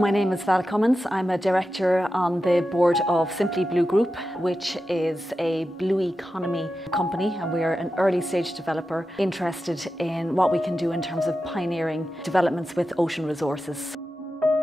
My name is Val Cummins. I'm a director on the board of Simply Blue Group, which is a blue economy company, and we're an early stage developer interested in what we can do in terms of pioneering developments with ocean resources.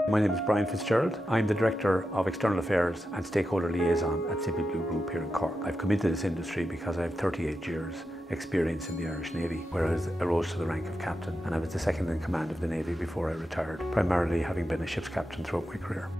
My name is Brian Fitzgerald. I'm the Director of External Affairs and Stakeholder Liaison at Simply Blue Group here in Cork. I've come into this industry because I have 38 years experience in the Irish Navy, where I rose to the rank of captain and I was the second in command of the Navy before I retired, primarily having been a ship's captain throughout my career.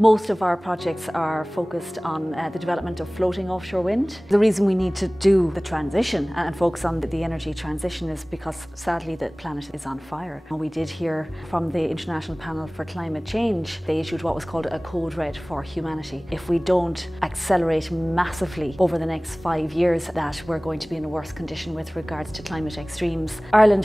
Most of our projects are focused on uh, the development of floating offshore wind. The reason we need to do the transition and focus on the energy transition is because sadly the planet is on fire. And we did hear from the International Panel for Climate Change, they issued what was called a code red for humanity. If we don't accelerate massively over the next five years that we're going to be in a worse condition with regards to climate extremes. Ireland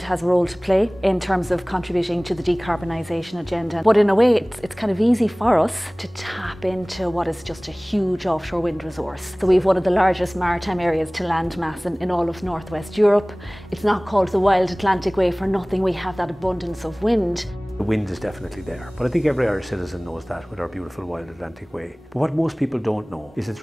has a role to play in terms of contributing to the decarbonisation agenda. But in a way it's, it's kind of easy for us to tap into what is just a huge offshore wind resource. So we have one of the largest maritime areas to land mass in, in all of Northwest Europe. It's not called the Wild Atlantic Way for nothing. We have that abundance of wind. The wind is definitely there, but I think every Irish citizen knows that with our beautiful wild Atlantic way. But what most people don't know is it's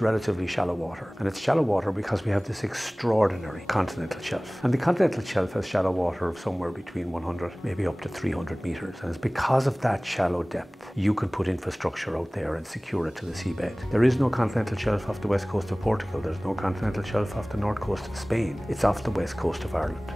relatively shallow water. And it's shallow water because we have this extraordinary continental shelf. And the continental shelf has shallow water of somewhere between 100, maybe up to 300 metres. And it's because of that shallow depth, you can put infrastructure out there and secure it to the seabed. There is no continental shelf off the west coast of Portugal. There's no continental shelf off the north coast of Spain. It's off the west coast of Ireland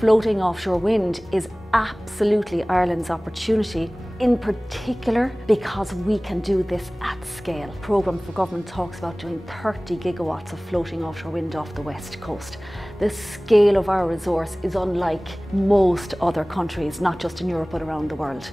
floating offshore wind is absolutely Ireland's opportunity in particular because we can do this at scale. The programme for government talks about doing 30 gigawatts of floating offshore wind off the west coast. The scale of our resource is unlike most other countries, not just in Europe but around the world.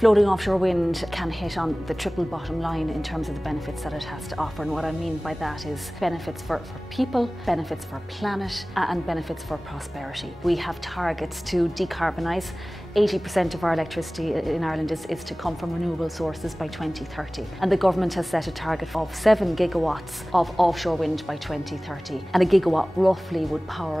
Floating offshore wind can hit on the triple bottom line in terms of the benefits that it has to offer. And what I mean by that is benefits for, for people, benefits for planet, and benefits for prosperity. We have targets to decarbonise 80% of our electricity in Ireland is, is to come from renewable sources by 2030. And the government has set a target of 7 gigawatts of offshore wind by 2030. And a gigawatt roughly would power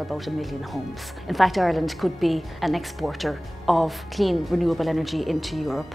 about a million homes. In fact, Ireland could be an exporter of clean renewable energy into Europe.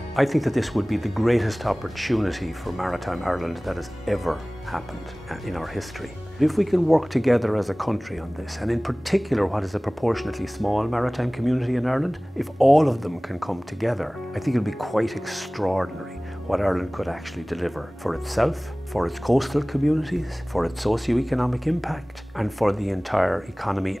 I think that this would be the greatest opportunity for Maritime Ireland that has ever happened uh, in our history. If we can work together as a country on this, and in particular what is a proportionately small maritime community in Ireland, if all of them can come together, I think it'll be quite extraordinary what Ireland could actually deliver for itself, for its coastal communities, for its socio-economic impact, and for the entire economy,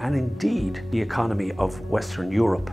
and indeed the economy of Western Europe.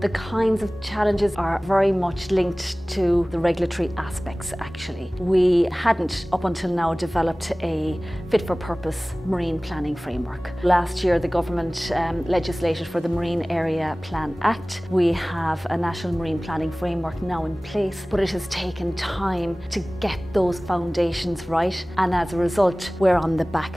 The kinds of challenges are very much linked to the regulatory aspects actually. We hadn't up until now developed a fit for purpose marine planning framework. Last year the government um, legislated for the Marine Area Plan Act. We have a national marine planning framework now in place but it has taken time to get those foundations right and as a result we're on the back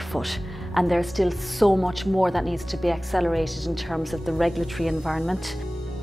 foot and there's still so much more that needs to be accelerated in terms of the regulatory environment.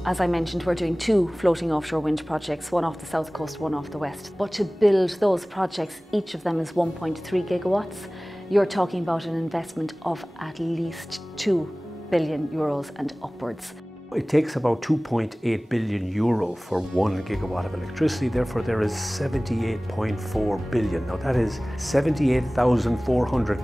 As I mentioned, we're doing two floating offshore wind projects, one off the south coast, one off the west. But to build those projects, each of them is 1.3 gigawatts. You're talking about an investment of at least 2 billion euros and upwards. It takes about 2.8 billion euro for one gigawatt of electricity, therefore there is 78.4 billion. Now that is 78,400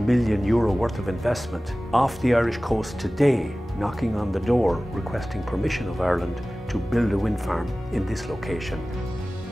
million euro worth of investment off the Irish coast today knocking on the door requesting permission of Ireland to build a wind farm in this location.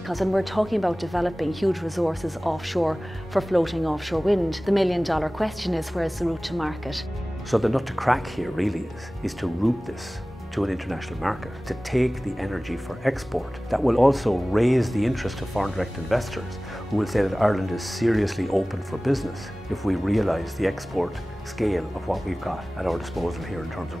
Because when we're talking about developing huge resources offshore for floating offshore wind, the million dollar question is where's the route to market? So the nut to crack here really is, is to route this to an international market, to take the energy for export. That will also raise the interest of foreign direct investors who will say that Ireland is seriously open for business if we realise the export scale of what we've got at our disposal here in terms of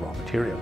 raw material.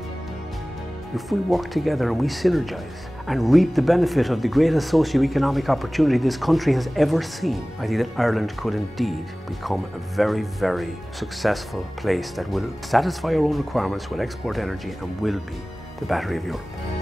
If we work together and we synergise and reap the benefit of the greatest socio-economic opportunity this country has ever seen, I think that Ireland could indeed become a very, very successful place that will satisfy our own requirements, will export energy and will be the battery of Europe.